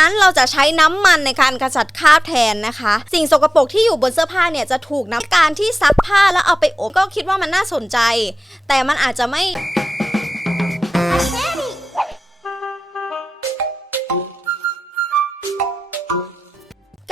นั้นเราจะใช้น้ำมันในการกระจัดคราบแทนนะคะ สิ่งสกปรกที่อยู่บนเสื้อผ้าเนี่ยจะถูกน้ำการที่ซักผ้าแล้วเอาไปอบก็คิดว่ามันน่าสนใจ แต่มันอาจจะไม่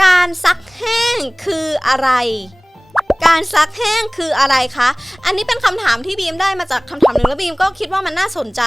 การซักแห้งคืออะไร การซักแห้งคืออะไรคะ อันนี้เป็นคำถามที่บีมได้มาจากคำถามหนึ่งแล้วบีมก็คิดว่ามันน่าสนใจ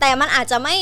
แต่มันอาจจะไม่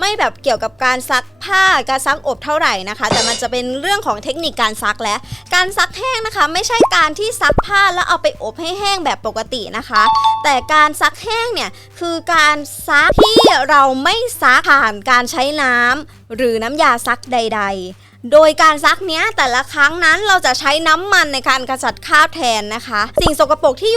ไม่แบบเกี่ยวกับการซักผ้าการซักอบเท่าไหร่นะคะ แต่มันจะเป็นเรื่องของเทคนิคการซักและ การซักแห้งนะคะ ไม่ใช่การที่ซักผ้าแล้วเอาไปอบให้แห้งแบบปกตินะคะ แต่การซักแห้งเนี่ยคือการซักที่เราไม่ซักผ่านการใช้น้ำหรือน้ำยาซักใด ๆโดยการซักเนี้ยแต่ละครั้งนั้นเราจะใช้น้ำมันในการขจัดคราบแทนนะคะ สิ่งสกปรกที่อ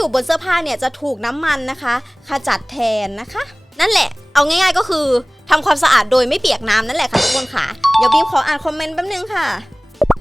ยู่บนเสื้อผ้าเนี่ยจะถูกน้ำมันนะคะ ขจัดแทนนะคะ นั่นแหละ เอาง่ายๆก็คือ ทำความสะอาดโดยไม่เปียกน้ำนั่นแหละค่ะทุกคนค่ะ เดี๋ยวบีมขออ่านคอมเมนต์แป๊บนึงค่ะ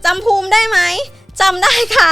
จำภูมิได้ไหมจำได้ค่ะ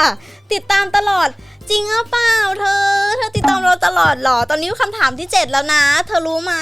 ติดตามตลอดจริงหรือเปล่าเธอ เธอติดตามเราตลอดหรอ ตอนนี้คำถามที่ 7 แล้วนะ เธอรู้ไหม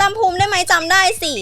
จำภูมิได้ไหมจำได้สิ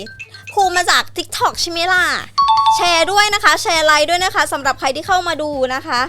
ภูมิมาจาก TikTok ใช่ไหมล่ะแชร์ด้วยนะคะ แชร์ไลค์ด้วยนะคะสำหรับใครที่เข้ามาดูนะคะ